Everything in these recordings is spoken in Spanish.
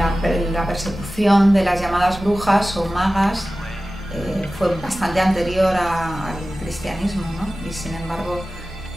la, la, persecución de las llamadas brujas o magas eh, fue bastante anterior al cristianismo, ¿no? y sin embargo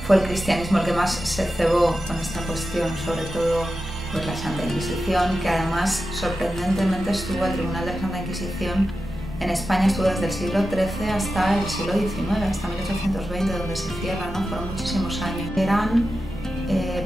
fue el cristianismo el que más se cebó con esta cuestión, sobre todo pues, la Santa Inquisición, que además sorprendentemente estuvo el Tribunal de la Santa Inquisición en España estuvo desde el siglo XIII hasta el siglo XIX, hasta 1820, donde se cierra, ¿no? fueron muchísimos años. Eran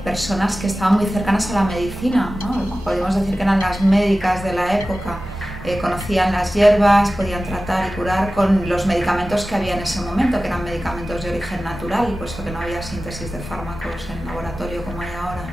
personas que estaban muy cercanas a la medicina, ¿no? podríamos decir que eran las médicas de la época, eh, conocían las hierbas, podían tratar y curar con los medicamentos que había en ese momento, que eran medicamentos de origen natural, puesto que no había síntesis de fármacos en laboratorio como hay ahora.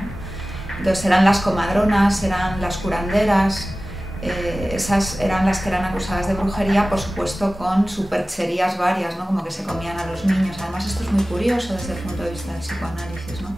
Entonces eran las comadronas, eran las curanderas, eh, esas eran las que eran acusadas de brujería, por supuesto con supercherías varias, ¿no? como que se comían a los niños. Además esto es muy curioso desde el punto de vista del psicoanálisis, ¿no?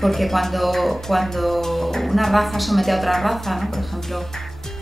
porque cuando, cuando una raza somete a otra raza, ¿no? por ejemplo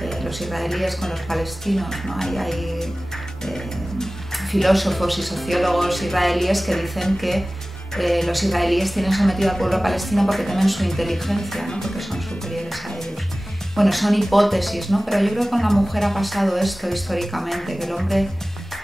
eh, los israelíes con los palestinos, ¿no? hay, hay eh, filósofos y sociólogos israelíes que dicen que los israelíes tienen sometido al pueblo palestino porque temen su inteligencia, ¿no? porque son bueno, son hipótesis, ¿no? Pero yo creo que con la mujer ha pasado esto históricamente, que el hombre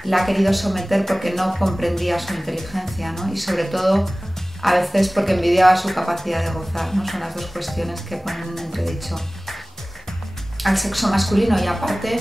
la ha querido someter porque no comprendía su inteligencia, ¿no? Y sobre todo a veces porque envidiaba su capacidad de gozar, ¿no? Son las dos cuestiones que ponen en entredicho al sexo masculino y aparte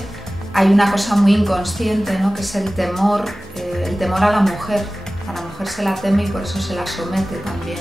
hay una cosa muy inconsciente, ¿no? Que es el temor, eh, el temor a la mujer. A la mujer se la teme y por eso se la somete también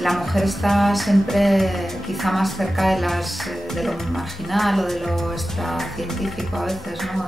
la mujer está siempre quizá más cerca de, las, eh, de lo marginal o de lo extracientífico a veces, ¿no?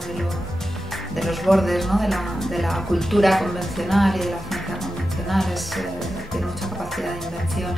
de, los bordes ¿no? de, la, cultura convencional y de la ciencia convencional, eh, tiene mucha capacidad de invención.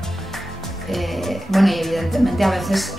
Eh, bueno, y evidentemente a veces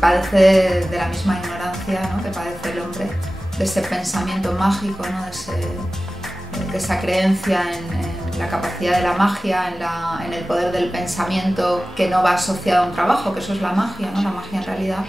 padece de la misma ignorancia ¿no? que padece el hombre, de ese pensamiento mágico, ¿no? de, esa creencia en la capacidad de la magia, en, el poder del pensamiento que no va asociado a un trabajo, que eso es la magia, ¿no? La magia en realidad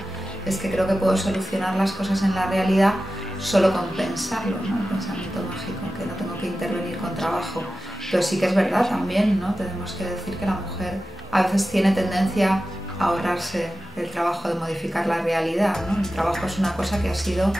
es que creo que puedo solucionar las cosas en la realidad solo con pensarlo, ¿no? El pensamiento mágico, que no tengo que intervenir con trabajo. Pero sí que es verdad también, ¿no? Tenemos que decir que la mujer a veces tiene tendencia a ahorrarse el trabajo de modificar la realidad, ¿no? El trabajo es una cosa que ha sido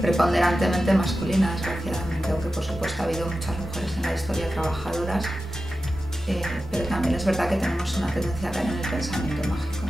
preponderantemente masculina, desgraciadamente, aunque por supuesto ha habido muchas mujeres en la historia trabajadoras, eh, pero también es verdad que tenemos una tendencia a caer en el pensamiento mágico.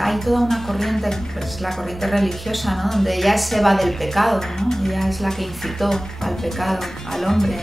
Hay toda una corriente, pues la corriente religiosa, ¿no? donde ella se va del pecado, ¿no? ella es la que incitó al pecado, al hombre,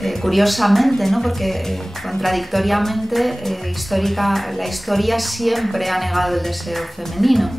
eh, curiosamente, ¿no? porque eh, contradictoriamente histórica, la historia siempre ha negado el deseo femenino,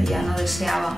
ella no deseaba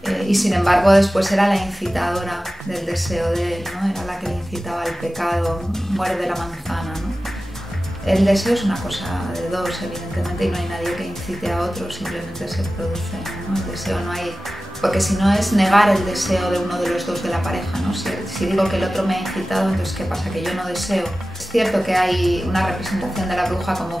eh, y sin embargo después era la incitadora del deseo de él, ¿no? era la que le incitaba al pecado, muerde la manzana. ¿no? El deseo es una cosa de dos, evidentemente, y no hay nadie que incite a otro, simplemente se produce. ¿no? El deseo no hay, porque si no es negar el deseo de uno de los dos de la pareja. ¿no? Si, si digo que el otro me ha incitado, entonces ¿qué pasa? Que yo no deseo. Es cierto que hay una representación de la bruja como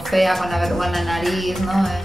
fea, con la verruga en la nariz, ¿no? Eh,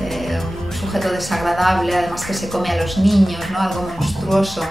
eh, un sujeto desagradable, además que se come a los niños, ¿no? algo monstruoso,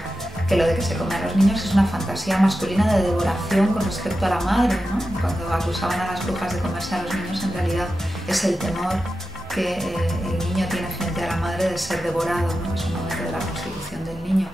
que lo de que se come a los niños es una fantasía masculina de devoración con respecto a la madre. ¿no? Cuando acusaban a las brujas de comerse a los niños, en realidad es el temor que eh, el niño tiene frente a la madre de ser devorado, ¿no? es un momento de la constitución del niño.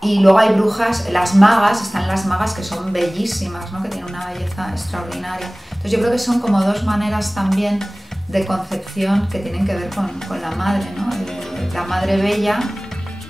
Y luego hay brujas, las magas, están las magas que son bellísimas, ¿no? que tienen una belleza extraordinaria. Entonces yo creo que son como dos maneras también de concepción que tienen que ver con, con la madre, ¿no? Eh, la madre bella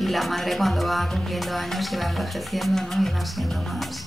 y la madre cuando va cumpliendo años y va envejeciendo ¿no? y va siendo más,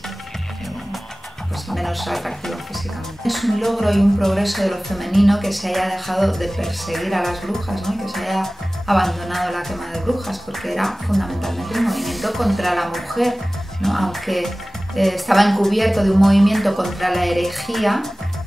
eh, pues menos atractivo físicamente. Es un logro y un progreso de lo femenino que se haya dejado de perseguir a las brujas ¿no? que se haya abandonado la quema de brujas, porque era fundamentalmente un movimiento contra la mujer, ¿no? aunque eh, estaba encubierto de un movimiento contra la herejía,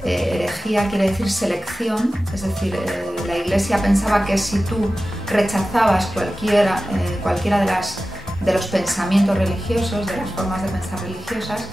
eh, herejía quiere decir selección, es decir, eh, la Iglesia pensaba que si tú rechazabas cualquiera, eh, cualquiera de, las, de los pensamientos religiosos, de las formas de pensar religiosas,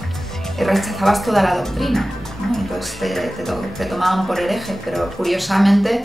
rechazabas toda la doctrina, entonces te, tomaban por hereje, pero curiosamente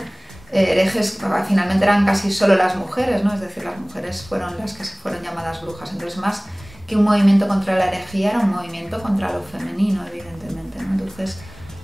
herejes finalmente eran casi solo las mujeres, ¿no? es decir, las mujeres fueron las que se fueron llamadas brujas, entonces más que un movimiento contra la herejía era un movimiento contra lo femenino, evidentemente. ¿no? Entonces,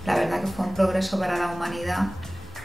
la verdad que fue un progreso para la humanidad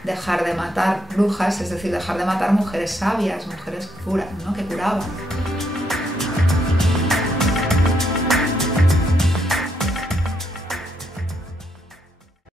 dejar de matar brujas, es decir, dejar de matar mujeres sabias, mujeres que curan, ¿no? que curaban.